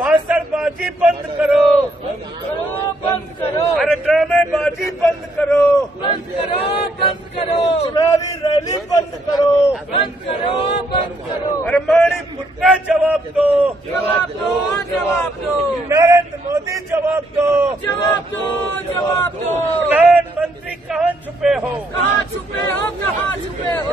ड्रामेबाजी बंद करो। करो बंद करो। अरे ड्रामेबाजी बंद करो। बंद करो बंद करो। चुनावी रैली बंद करो। बंद करो बंद करो। अरे मणिपुर का जवाब दो। जवाब दो जवाब दो। नरेंद्र मोदी जवाब दो। जवाब दो जवाब दो। प्रधानमंत्री कहाँ छुपे हो? कहाँ छुपे हो कहाँ छुपे हो?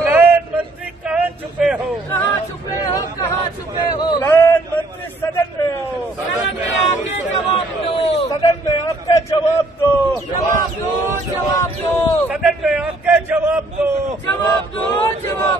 प्रधानमंत्री कहाँ छुपे हो? कहाँ छुपे हो कहाँ छुपे हो प्रधानमंत्री सदन में आओ सदन में आके जवाब दो सदन में आके जवाब दो। जवाब दो जवाब दो। सदन में आके जवाब दो जवाब दो।